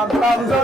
I'm Ram, Ram, Ram,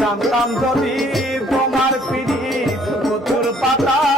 জানতাম যদি তোমার পিড়ি প্রচুর পাতা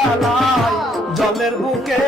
বেলায় জলের বুকে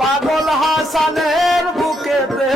পাগল হাসানের বুকেতে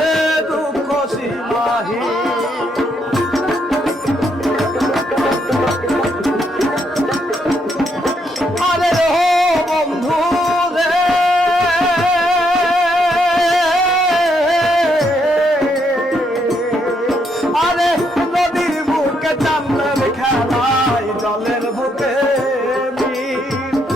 দুঃখ সীমাহী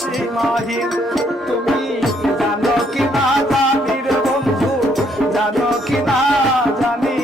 সীমাহীন। কি না জানি রে বন্ধু, জানো কি না জানি।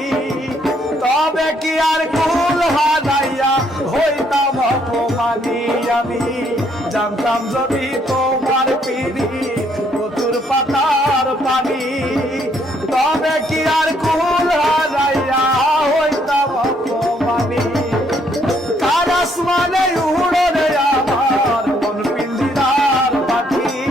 তবে কি আমি? জানতাম যদি তোমার পিড়ি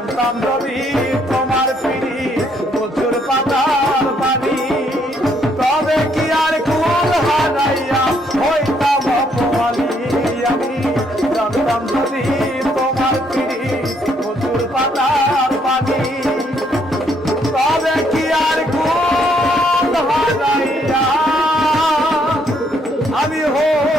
I'm from Santa Maria.